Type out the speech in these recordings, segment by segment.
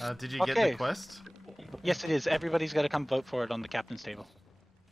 Uh, did you get the quest? Yes, it is. Everybody's got to come vote for it on the captain's table.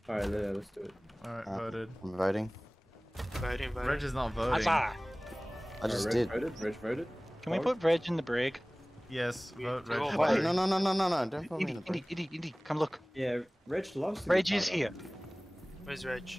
Alright, yeah, let's do it. Alright, Uh, voted. I'm voting. Voting, voting. Reg is not voting. Huzzah! I just Reg did. voted. Reg voted. Can we put Reg in the brig? Yes, vote Reg. all. Wait, no, no, no, no, no, no! Don't put me in Indy, the Indy. Indy, Indy, come look. Yeah, Reg loves. to Reg is part here. Where's Reg?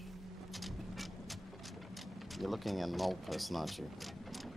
You're looking at an old person, aren't you?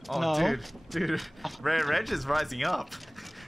Oh, No. dude, dude, Reg, Reg is rising up.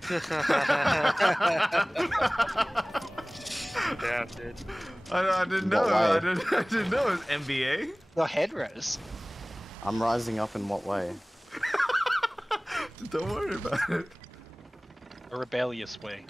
Damn, dude. I, I didn't know. I didn't, I didn't know it was NBA. Your head rose. I'm rising up in what way? Don't worry about it. A rebellious way.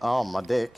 Oh, my dick.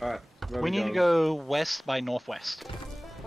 Alright, where we need to go west by northwest.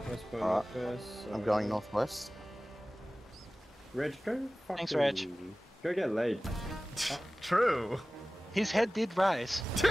West by Alright. northwest, I'm uh, going northwest. Reg, go. Thanks, fucking- Reg. Go get laid. True. His head did rise.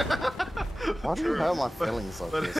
Why do you hurt my feelings like this?